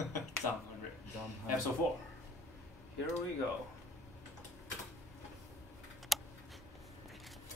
Zom 100. Zom 100. Episode 4. Here we go.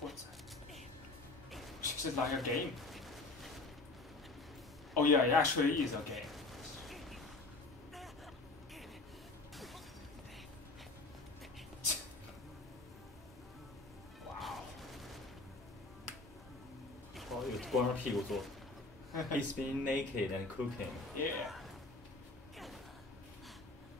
What's that? This is like a game. Oh yeah, it actually is a game. Wow. Oh, you're 光着屁股做. He's been naked and cooking. Yeah.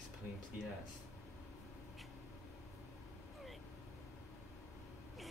He's playing PS.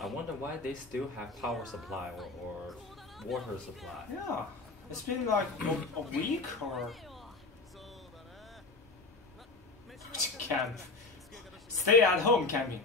I wonder why they still have power supply or, or water supply. Yeah. It's been like a, a week or camp. Stay at home camping.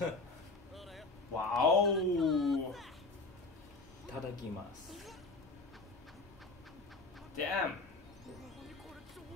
Wow. Tadakimasu. Damn.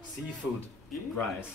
Seafood rice.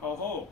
Ho ho.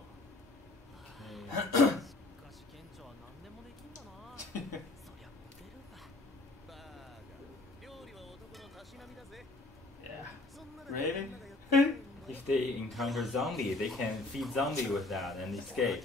Yeah. Raven? if they encounter zombie, they can feed zombie with that and escape.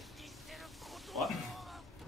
What?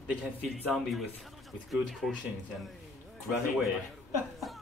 They can feed zombie with, with good potions and run away.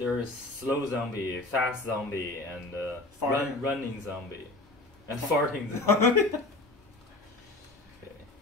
there's slow zombie, fast zombie, and uh, run, running zombie, and farting zombie. okay.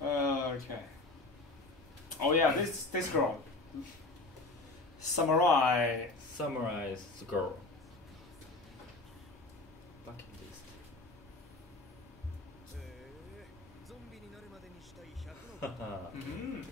Uh, okay. Oh yeah, this this girl. Samurai. Samurai girl. Bucket mm -hmm.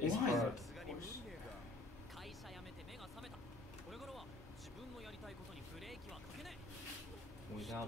Why?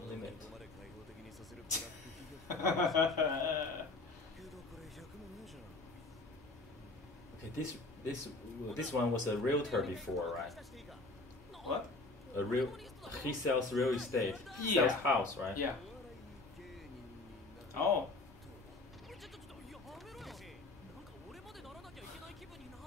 limit. okay, this this this one was a realtor before, right? What? A real he sells real estate, yeah. sells house, right? Yeah. Oh.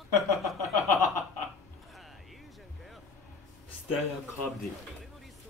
Stand up.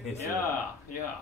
yeah, yeah.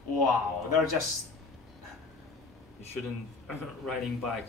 wow, they're just. You shouldn't riding bike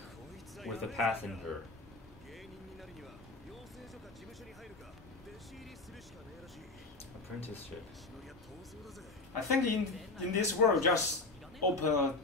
with a passenger. Apprenticeship. I think in in this world, just open,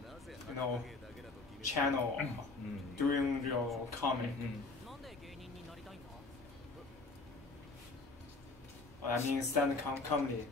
you know, channel mm. during your comic. Mm-hmm. I mean, stand com- comedy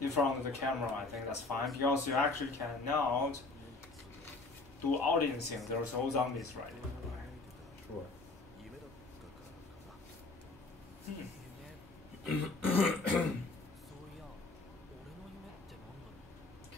in front of the camera. I think that's fine because you actually cannot do audiencing. There's no zombies right. Sure. Hmm.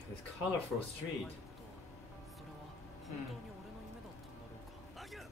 This colorful street. それは本当に俺の夢だったんだろうか、アキラ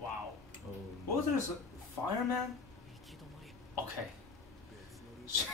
Wow. Oh. What is a fireman? 行き止まり Okay. 別のルート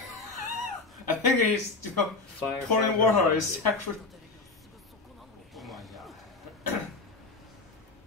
I think it's you know Fire pouring fighter water is zombie. actually. テレビはすぐそこなのに Oh my god.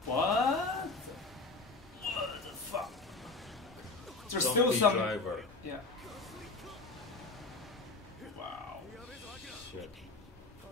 what? What the fuck? There's still Zombie some. driver. Yeah.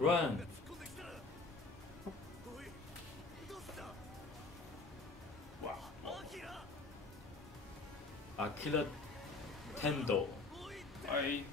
Run! Wow. Akira Tendo. I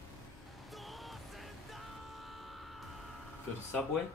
go to subway.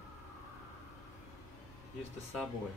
Use the subway.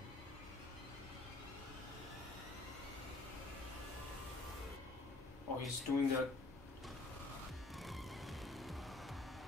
Oh, he's doing that.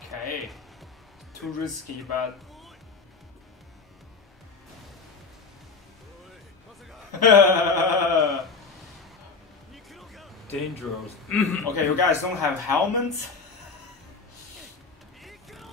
Okay too risky, but... Dangerous. okay, you guys don't have helmets?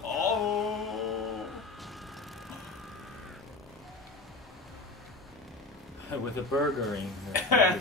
oh! With a burger in his hand.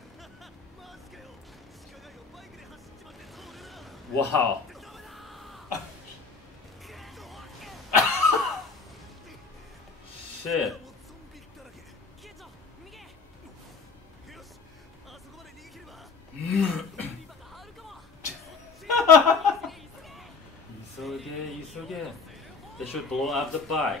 the bike.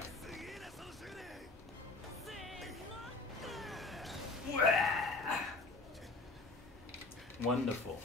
Wonderful.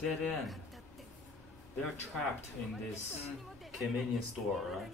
dead end. だって They are trapped in this 何もでき convenience store, right? ない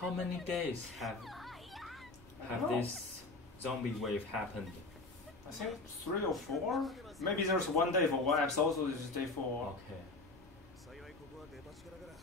How many days have have this zombie wave happened? I think three or four? Maybe there's one day for one episode, so this is day four. Okay. 幸いここはデパ地下だから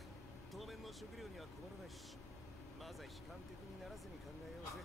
当面の食料には困らないしまずは悲観的にならずに考えようぜ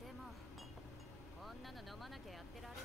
でもこんなの飲まなきゃやってられ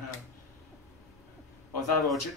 ない。我在我知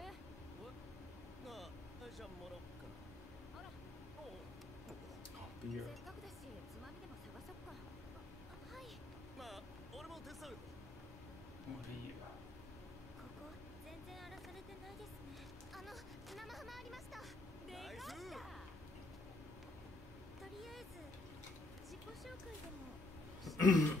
oh,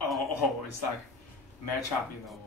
oh, it's like match up, you know,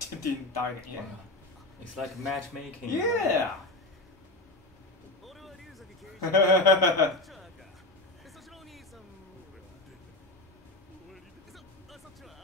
didn't die again. Wow. It's like matchmaking. Yeah.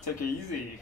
Take it easy.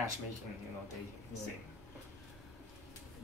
Matchmaking, you know, dating Yeah. scene.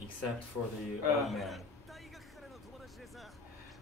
Except for the Uh. old man. 大学からの友達でさ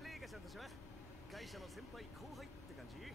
レイカちゃんたちは会社の先輩後輩って感じ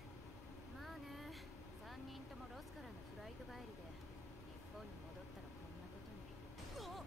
まあね3人ともロスからのフライト帰りで日本に戻ったらこんなことにあ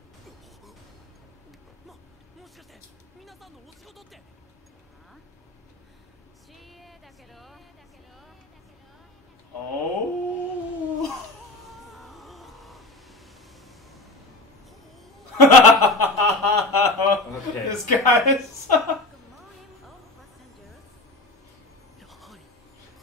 まもしかして皆さんのお仕事ってあ CA だけどだけど Oh! okay. This guy is.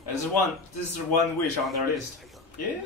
this is one. This is one wish on their list. Yeah.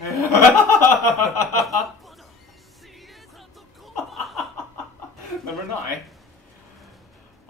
Number nine.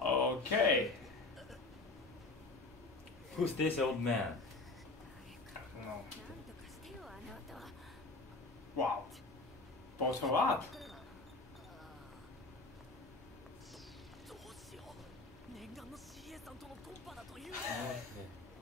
Okay. Who's this old man?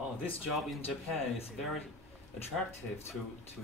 Oh, this job in Japan is very attractive to to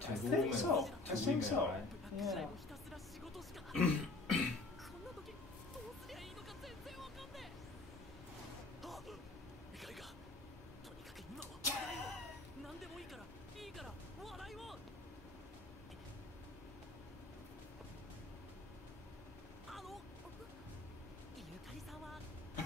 to I women. Think so. To I women, think so. Right? Yeah.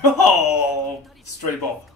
oh, stray ball.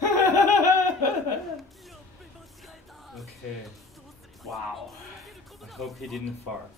okay. Wow. I hope he didn't fart.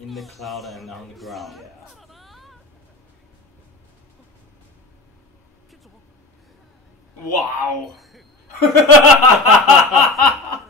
in the cloud and on the ground. Yeah. Wow.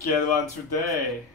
Get one today.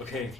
Okay,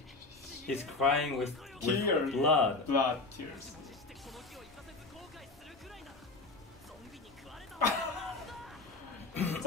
he's crying with, with tears. blood. Blood tears.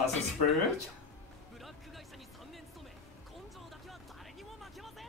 さすスプブラック会社に3年勤め根性だけは誰にも負けません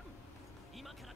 今から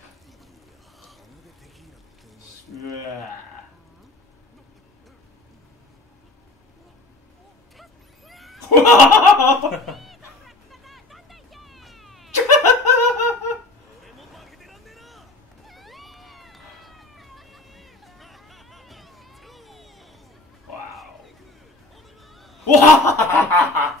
わ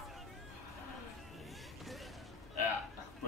あウ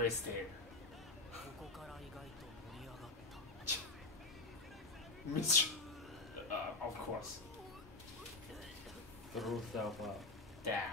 ここから意外と盛り上がったミッション of course あで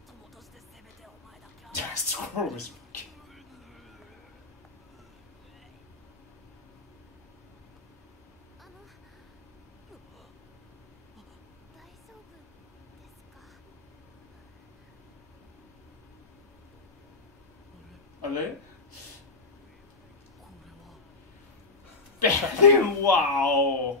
wow.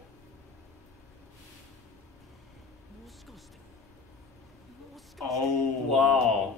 Oh. Wow.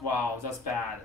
Wow, that's bad.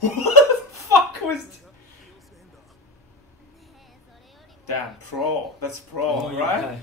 what the fuck was... Damn, pro. That's pro, oh, right? Yeah.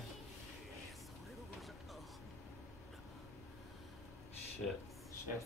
Shit. Shit.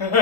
it's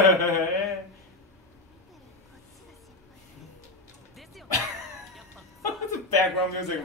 a background music.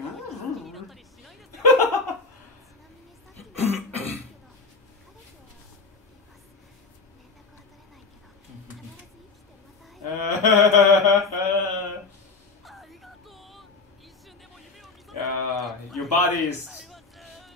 yeah, your body is,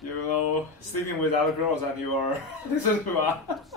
you know, sleeping with other girls and you are listening to us.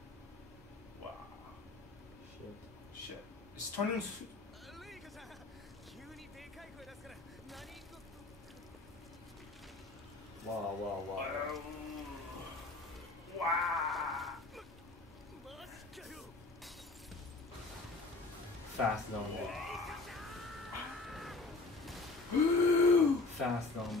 faster on.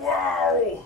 Wow!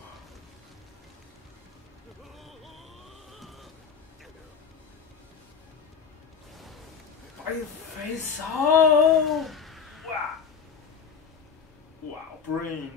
Are you face oh! Wow! Wow, brain!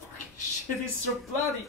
Fucking shit, is so bloody!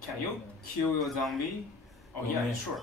Can you kill your zombie? Oh yeah, oh, sure.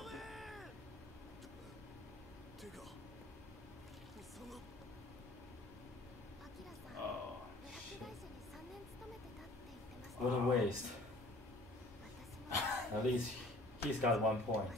He's got one point.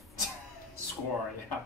Score, yeah.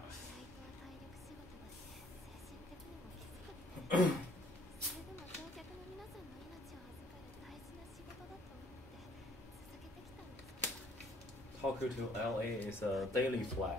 Tokyo to LA is a daily flight.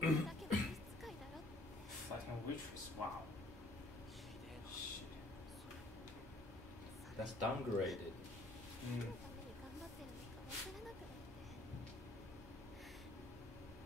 Fucking uh. waitress, wow. That's downgraded. 何 Mm. のために頑張ってるのかわからなくなって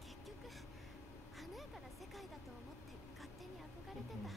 結局華やかな世界だと思って勝手に憧れてた、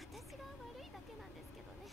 私が悪いだけなんですけどね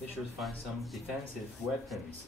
They should find some defensive weapons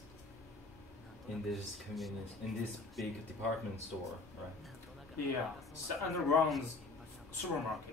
in this convenience in this big department store, right? Yeah, it's the underground supermarket.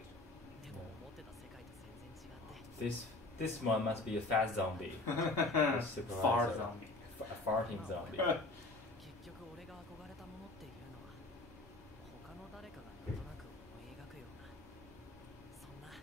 This this one must be a fast zombie. Far zombie. F- a farting zombie. 結局俺が憧れたものっていうのは他の誰かがなんとなく思い描くようなそんな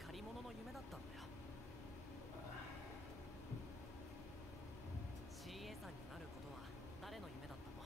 借り物の夢だったんだよ CA さんになることは誰の夢だったの？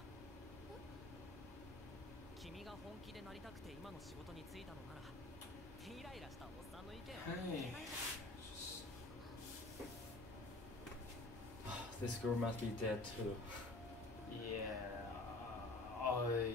君が本気でなりたくて今の仕事に就いたのなら Hey. This girl must be dead too. yeah. I.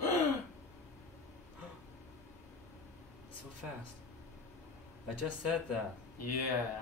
so fast. I just said that. Yeah.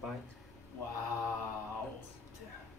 Bite? Wow. Damn.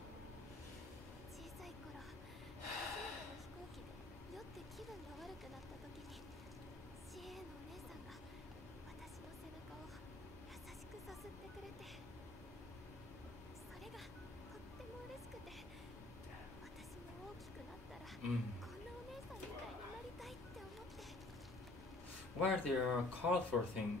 Why are there colorful thing,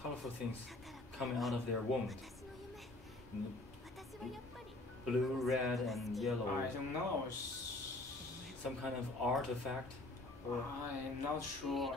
colorful things coming out of their womb? Blue, red, and yellow. I don't know. Some kind of artifact. I'm not sure.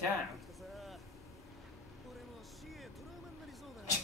town.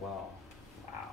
wow. Wow.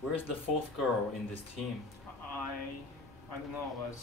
Where's the fourth girl in this team? I... I don't know, but...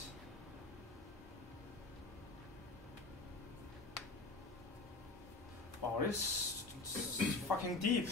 Oh, it's is fucking deep,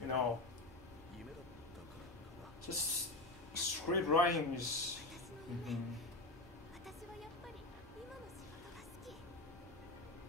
you know. Just script writing is... Mm -hmm.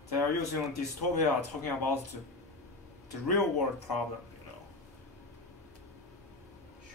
They are using dystopia talking about the, the real world problem, you know.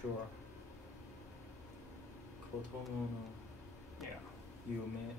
Sure. Kotomo no Yeah. Yume.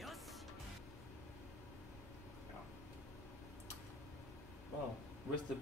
よし Wow. Where's the.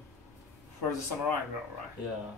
For the samurai girl, right? Yeah.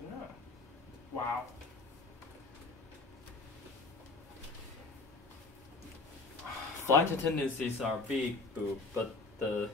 Don't know. Wow. Flight tendencies are big, boo, but the.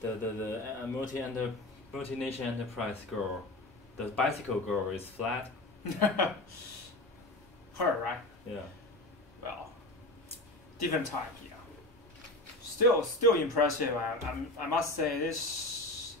The, the, the uh, multi enter, multinational enterprise girl, the bicycle girl is flat. Her, right? Yeah. Well, different type, yeah. Still, still impressive. I, I'm, I must say this.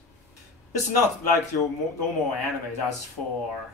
It's not like your normal anime that's for,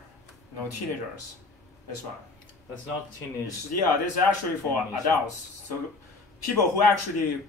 you know, teenagers. This one. That's not teenage. Yeah, this is actually for adults. So people who actually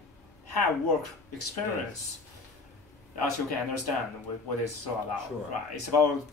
have work experience, as you can understand what, what it's all about. Sure. Right? It's about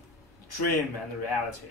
dream and reality.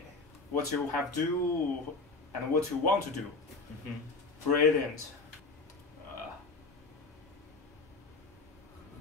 What you have to do and what you want to do. hmm Brilliant. Uh.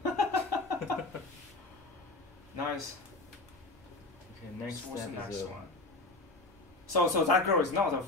nice. Okay, next So what's the step next is uh, one? So, so that girl is not a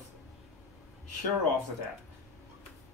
hero of the dead.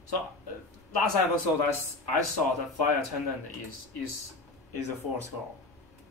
So uh, last episode, I, s- I saw that flight attendant is is is the fourth girl.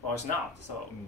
Well, it's not. So mm.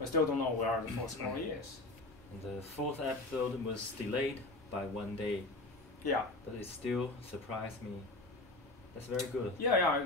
I still don't know where the fourth girl is. The fourth episode was delayed by one day, Yeah, but it still surprised me. That's very good. yeah, yeah.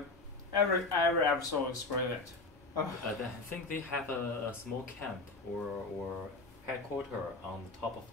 Every every episode is brilliant. Uh, I think they have a, a small camp or or headquarter on the top of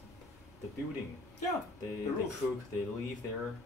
the building. yeah, They The they cook, they live there,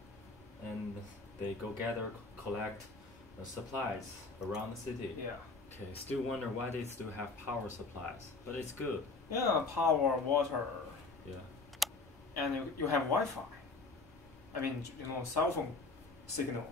and they go gather, collect uh, supplies around the city. yeah, Okay, still wonder why they still have power supplies, but it's good. yeah. Power, water, Yeah. and you, you have Wi-Fi. I mean, you know, cell phone signal